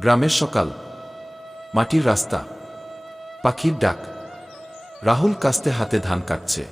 গ্রামের সকাল, মাটির রাস্তা, পাখির ডাক, রাহুল কাস্তে হাতে ধান কাটছে।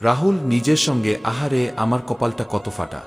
রাহুল নিজের সঙ্গে, আহারে, আমার কপালটা কত ফাটা।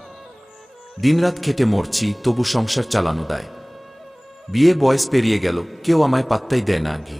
দিনরাত খেটে মরছি, তবু সংসার চালানো দেয়। বিয়ে বয়স পেরিয়ে গেল, কেউ আমায় পাত্তাই দেয় না ঘি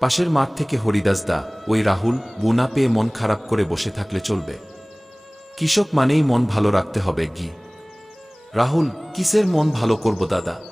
পাশের মাঠ থেকে হরিদাস দা, ওই রাহুল, বুনা পেয়ে মন খারাপ করে বসে থাকলে চলবে। কৃষক মানেই মন ভালো রাখতে হবে ঘি রাহুল, কিসের মন ভালো করব, দাদা?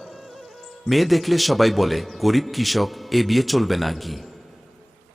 মেয়ে দেখলে সবাই বলে, গরিব কৃষক, এ বিয়ে চলবে না ঘি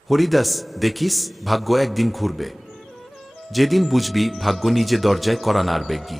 হরিদাস, দেখিস, ভাগ্য একদিন ঘুরবে। যেদিন বুঝবি, ভাগ্য নিজে দরজায় করা নাড়বে গি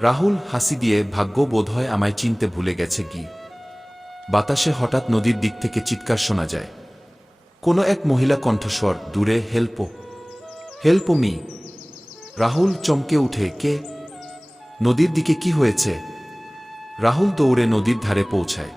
রাহুল হাসি দিয়ে, ভাগ্য বোধহয় আমায় চিনতে ভুলে গেছে গি বাতাসে হঠাৎ নদীর দিক থেকে চিৎকার শোনা যায়। কোনো এক মহিলা কণ্ঠস্বর, দূরে হেল্পো হেল্পো মি রাহুল চমকে উঠে, কে? নদীর দিকে কি হয়েছে? রাহুল দৌড়ে নদীর ধারে পৌঁছায়।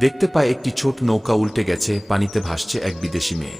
দেখতে পায় একটি ছোট নৌকা উল্টে গেছে, পানিতে ভাসছে এক বিদেশি মেয়ে।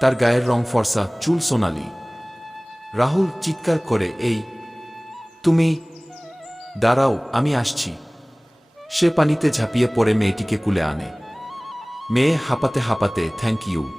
তার গায়ের রং ফর্সা, চুল সোনালি। রাহুল চিৎকার করে, এই, তুমি, দাঁড়াও, আমি আসছি। সে পানিতে ঝাঁপিয়ে পড়ে মেয়েটিকে কুলে আনে। মেয়ে হাঁপাতে হাঁপাতে, থ্যাংক ইউ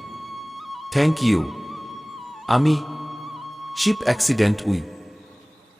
থ্যাংক ইউ, আমি, শিপ অ্যাক্সিডেন্ট উই।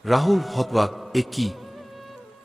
রাহুল হতবাক, এ কি?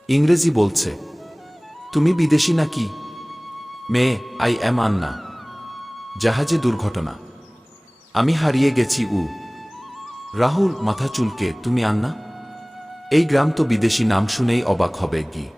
ইংরেজি বলছে, তুমি বিদেশি নাকি? মেয়ে আই এম আন্না। জাহাজে দুর্ঘটনা। আমি হারিয়ে গেছি উ। রাহুল, মাথা চুলকে, তুমি আন্না? এই গ্রাম তো বিদেশি, নাম শুনেই অবাক হবে গি।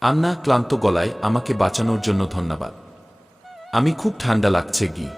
আন্না, ক্লান্ত গলায় আমাকে বাঁচানোর জন্য ধন্যবাদ। আমি খুব ঠান্ডা লাগছে গি।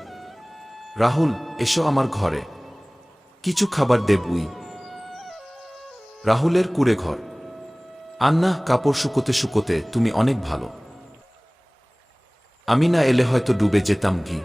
রাহুল, এসো আমার ঘরে। কিছু খাবার দেব উই। রাহুলের কুড়ে ঘর। আন্না, কাপড় শুকোতে শুকোতে তুমি অনেক ভালো। আমি না এলে হয়তো ডুবে যেতাম ঘি।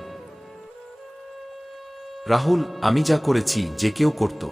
রাহুল, আমি যা করেছি যে কেউ করত।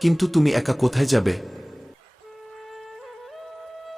কিন্তু তুমি একা কোথায় যাবে?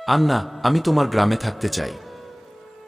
আন্না, আমি তোমার গ্রামে থাকতে চাই।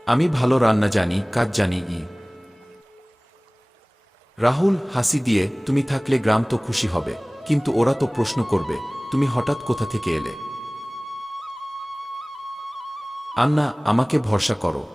আমি ভালো রান্না জানি, কাজ জানি ই। রাহুল, হাসি দিয়ে, তুমি থাকলে গ্রাম তো খুশি হবে, কিন্তু ওরা তো প্রশ্ন করবে, তুমি হঠাৎ কোথা থেকে এলে? আন্না, আমাকে ভরসা করো।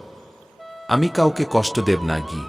আমি কাউকে কষ্ট দেব না, গি।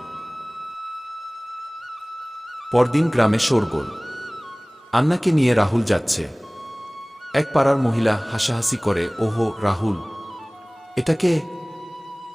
পরদিন গ্রামে শোরগোল। আন্নাকে নিয়ে রাহুল যাচ্ছে। এক পাড়ার মহিলা হাসাহাসি করে, ওহো, রাহুল এটাকে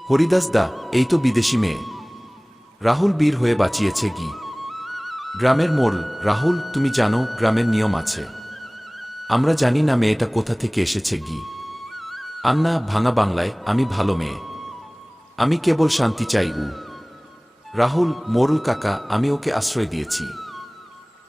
হরিদাস দা, এই তো বিদেশি মেয়ে। রাহুল বীর হয়ে বাঁচিয়েছে, গি। গ্রামের মোড়ল রাহুল, তুমি জানো, গ্রামের নিয়ম আছে। আমরা জানি না মেয়েটা কোথা থেকে এসেছে, গি। আন্না ভাঙা বাংলায়, আমি ভালো মেয়ে। আমি কেবল শান্তি চাই, উ। রাহুল, মোরুল কাকা, আমি ওকে আশ্রয় দিয়েছি।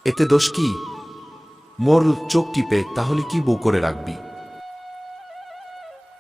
এতে দোষ কি? মোরল চোখ টিপে, তাহলে কি বউ করে রাখবি?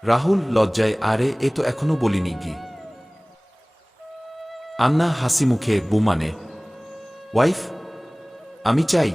রাহুল লজ্জায়, আরে, এ তো এখনও বলিনি গি আন্না হাসি মুখে বুমানে ওয়াইফ, আমি চাই।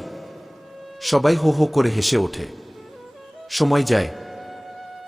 সবাই হো হো করে হেসে ওঠে। সময় যায়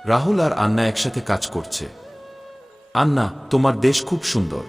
রাহুল আর আন্না একসাথে কাজ করছে। আন্না, তোমার দেশ খুব সুন্দর।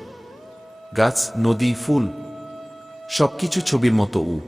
গাছ, নদী, ফুল, সবকিছু ছবির মতো উ।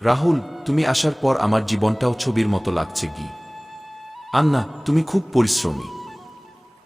রাহুল, তুমি আসার পর আমার জীবনটাও ছবির মতো লাগছে গি। আন্না, তুমি খুব পরিশ্রমী।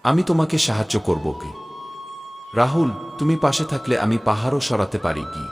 আমি তোমাকে সাহায্য করব কি রাহুল, তুমি পাশে থাকলে আমি পাহাড়ও সরাতে পারি কি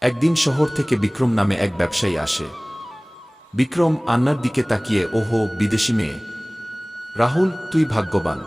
একদিন শহর থেকে বিক্রম নামে এক ব্যবসায়ী আসে। বিক্রম আন্নার দিকে তাকিয়ে, ওহো, বিদেশি মেয়ে। রাহুল, তুই ভাগ্যবান।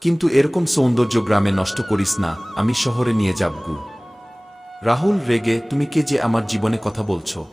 কিন্তু এরকম সৌন্দর্য গ্রামে নষ্ট করিস না, আমি শহরে নিয়ে যাব গু। রাহুল, রেগে, তুমি কে যে আমার জীবনে কথা বলছো?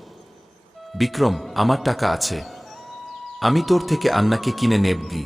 বিক্রম, আমার টাকা আছে। আমি তোর থেকে আন্নাকে কিনে নেব গি।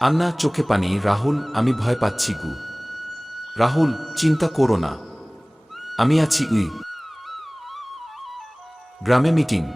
আন্না, চোখে পানি। রাহুল, আমি ভয় পাচ্ছি গু। রাহুল, চিন্তা করো না। আমি আছি, উই। গ্রামে মিটিং।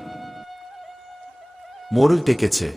মোরল ডেকেছে।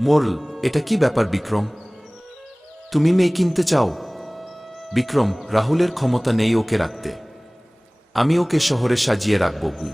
মোরল, এটা কি ব্যাপার বিক্রম? তুমি মেয়ে কিনতে চাও? বিক্রম, রাহুলের ক্ষমতা নেই ওকে রাখতে। আমি ওকে শহরে সাজিয়ে রাখব গুই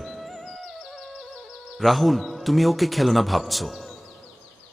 রাহুল, তুমি ওকে খেলনা ভাবছ।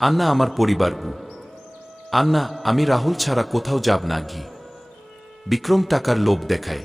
আন্না আমার পরিবার গু আন্না, আমি রাহুল ছাড়া কোথাও যাব না গি বিক্রম টাকার লোভ দেখায়।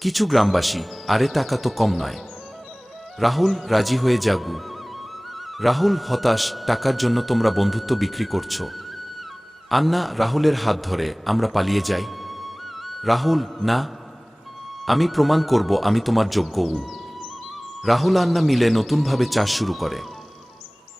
কিছু গ্রামবাসী, আরে টাকা তো কম নয়। রাহুল, রাজি হয়ে যাগু। রাহুল হতাশ টাকার জন্য তোমরা বন্ধুত্ব বিক্রি করছ। আন্না রাহুলের হাত ধরে, আমরা পালিয়ে যাই। রাহুল, না, আমি প্রমাণ করব আমি তোমার যোগ্য উ। রাহুল, আন্না মিলে নতুনভাবে চাষ শুরু করে।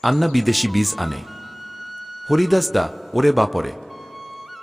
আন্না বিদেশি বীজ আনে। হরিদাস দা, ওরে বাপরে,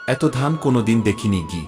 এত ধান কোনো দিন দেখিনি গি।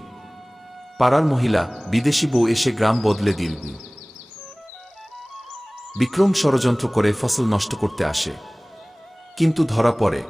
পাড়ার মহিলা, বিদেশি বউ এসে গ্রাম বদলে দিল বিক্রম ষড়যন্ত্র করে ফসল নষ্ট করতে আসে। কিন্তু ধরা পড়ে।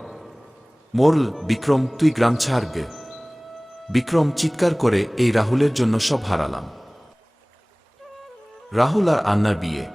মোরল বিক্রম, তুই গ্রাম ছাড় গে বিক্রম চিৎকার করে এই রাহুলের জন্য সব হারালাম। রাহুল আর আন্নার বিয়ে।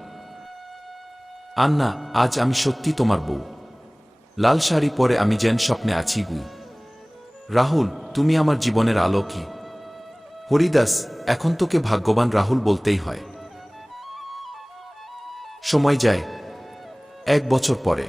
আন্না, আজ আমি সত্যি তোমার বউ। লাল শাড়ি পরে আমি যেন স্বপ্নে আছি গুই। রাহুল, তুমি আমার জীবনের আলো কি হরিদাস, এখন তোকে ভাগ্যবান রাহুল বলতেই হয়। সময় যায় এক বছর পরে।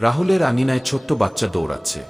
রাহুলের আনিনায় ছোট্ট বাচ্চা দৌড়াচ্ছে।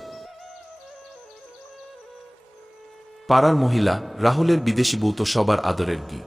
পাড়ার মহিলা রাহুলের বিদেশি বউ তো সবার আদরের গি।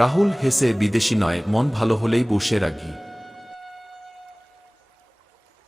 রাহুল হেসে বিদেশি নয়, মন ভালো হলেই বসে রাখি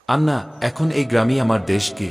আন্না, এখন এই গ্রামই আমার দেশকে